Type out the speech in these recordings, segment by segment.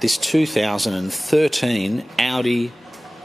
this 2013 Audi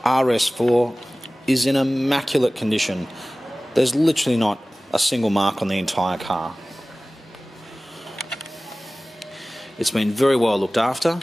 RS4 is in immaculate condition. There's literally not a single mark on the entire car. It's been very well looked after.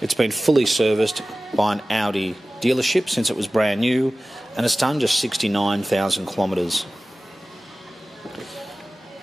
It's been fully serviced by an Audi dealership since it was brand new and it's done just 69,000 kilometres.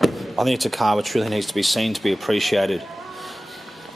I think it's a car which really needs to be seen to be appreciated.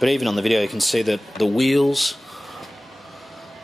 But even on the video, you can see that the wheels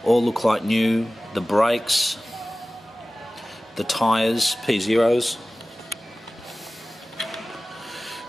all look like new, the brakes, the tyres, P Zeros.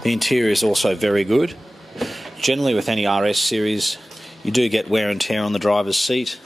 The interior is also very good. Generally, with any RS series, you do get wear and tear on the driver's seat.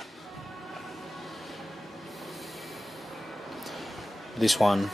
This one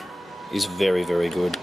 is very, very good.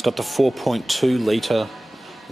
It's got the 4.2 litre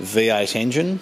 V8 engine.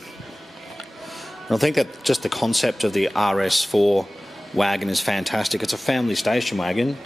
And I think that just the concept of the RS4 wagon is fantastic. It's a family station wagon,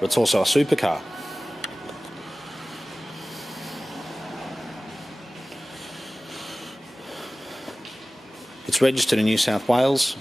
but it's also a supercar. It's registered in New South Wales.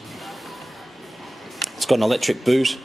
It's got an electric boot,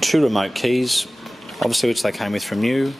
two remote keys, obviously which they came with from new.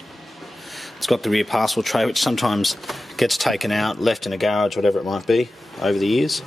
It's got the rear parcel tray, which sometimes gets taken out, left in a garage, whatever it might be, over the years.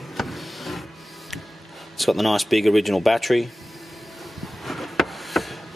It's got the nice big original battery.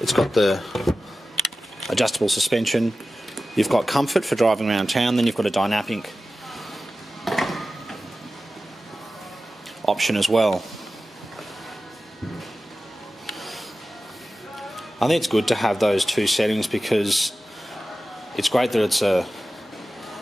It's got the adjustable suspension. You've got comfort for driving around town, then you've got a dynamic option as well. I think it's good to have those two settings because it's great that it's a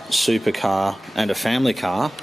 supercar and a family car.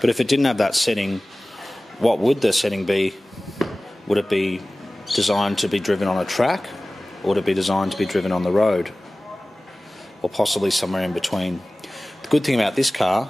But if it didn't have that setting, what would the setting be? Would it be designed to be driven on a track or would it be designed to be driven on the road? Or possibly somewhere in between. The good thing about this car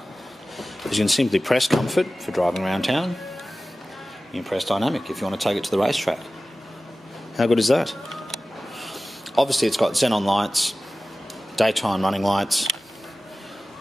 is you can simply press comfort for driving around town. You can press dynamic if you want to take it to the racetrack. How good is that? Obviously, it's got xenon lights, daytime running lights.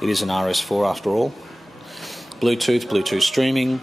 It is an RS4 after all. Bluetooth, Bluetooth streaming.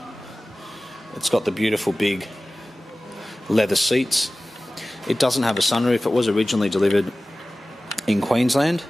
It's got the beautiful big leather seats. It doesn't have a sunroof. It was originally delivered in Queensland.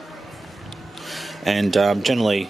And um, generally,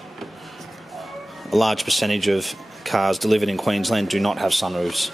a large percentage of cars delivered in Queensland do not have sunroofs.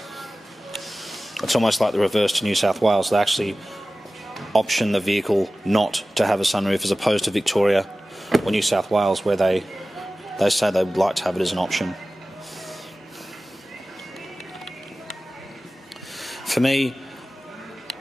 It's almost like the reverse to New South Wales. They actually option the vehicle not to have a sunroof as opposed to Victoria or New South Wales where they they say they'd like to have it as an option. For me,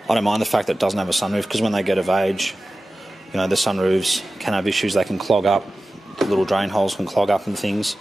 I don't mind the fact that it doesn't have a sunroof because when they get of age, you know, the sunroofs can have issues. They can clog up, little drain holes can clog up and things.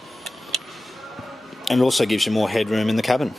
And it also gives you more headroom in the cabin.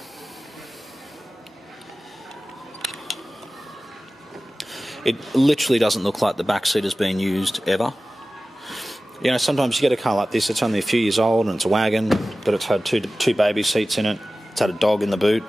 It literally doesn't look like the back seat has been used ever. You know, sometimes you get a car like this, it's only a few years old and it's a wagon, but it's had two, two baby seats in it, it's had a dog in the boot,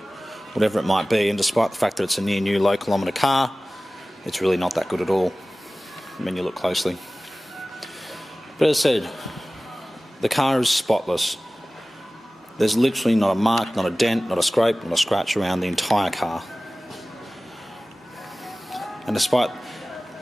whatever it might be, and despite the fact that it's a near new low kilometre car, it's really not that good at all when you look closely. But as I said, the car is spotless. There's literally not a mark, not a dent, not a scrape, not a scratch around the entire car. And despite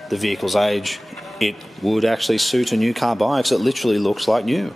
the vehicle's age, it would actually suit a new car buyer because it literally looks like new.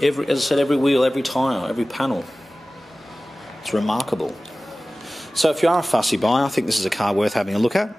Every, as I said, every wheel, every tyre, every panel. It's remarkable. So if you are a fussy buyer, I think this is a car worth having a look at.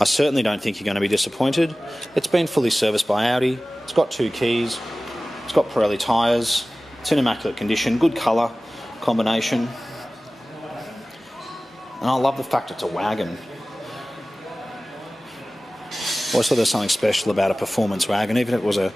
I certainly don't think you're going to be disappointed. It's been fully serviced by Audi. It's got two keys. It's got Pirelli tyres. It's in immaculate condition. Good colour combination. And I love the fact it's a wagon. Thought there's something special about a performance wagon, even if it was a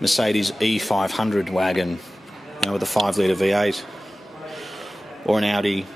Mercedes E500 wagon, you know, with a 5 litre V8, or an Audi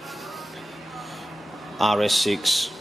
RS6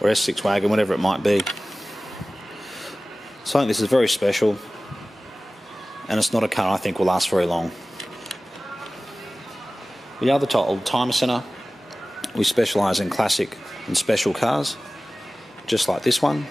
or S6 wagon, whatever it might be. So I think this is very special, and it's not a car I think will last very long. The other Oldtimer Centre, We specialise in classic and special cars, just like this one.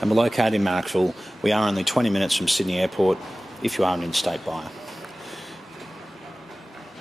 And we're located in Marrickville. We are only 20 minutes from Sydney Airport if you are an in-state buyer.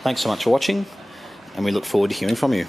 Thanks so much for watching, and we look forward to hearing from you.